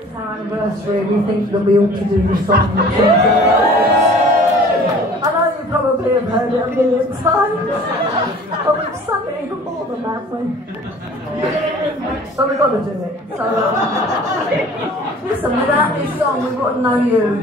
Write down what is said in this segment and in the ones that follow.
It's our anniversary. We think that we ought to do this song. I know you probably have heard it a million times, but we've sung it even more than that. We? So we've got to do it. So, um, listen, without this song, we wouldn't know you.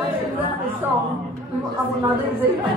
Actually, without this song, we wouldn't, I wouldn't know these either.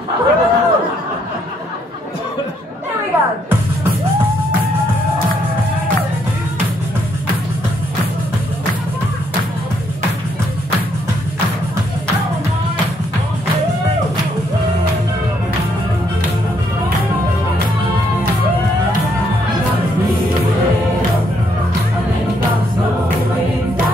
Here we go.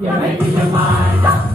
you may be your mind up.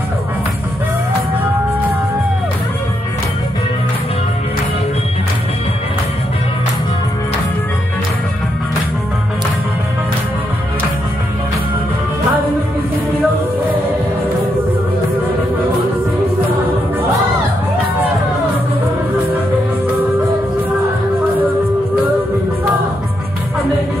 Amen.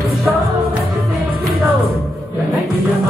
Make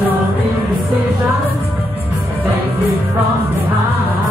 your decisions, take it from behind.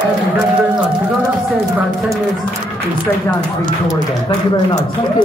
Thank you, thank you very much. We've gone upstairs about 10 minutes. We'll stay down to Victoria again. Thank you very much. Thank you.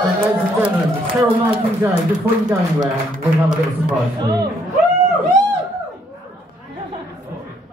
Ladies and gentlemen, Cheryl, Mike and Jay, before you go anywhere, we'll have a little surprise for you.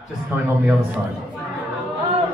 Just coming on the other side.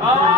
Oh,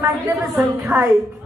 magnificent cake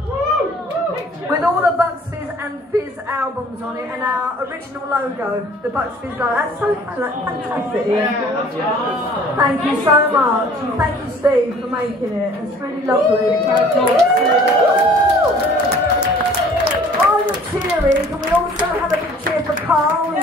with all the Bucks Fizz and Fizz albums on it and our original logo, the Bucks Fizz logo. That's so fantastic. Thank you so much. And thank you, Steve, for making it. It's really lovely. Oh, you're cheering. Can we also have a big cheer for Carl?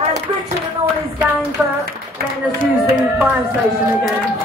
And Richard and all his gang for letting us use the fire station again.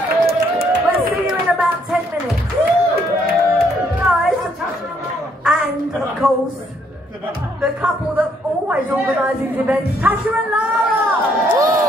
Course, the couple that always organises events, Tasha and Lara.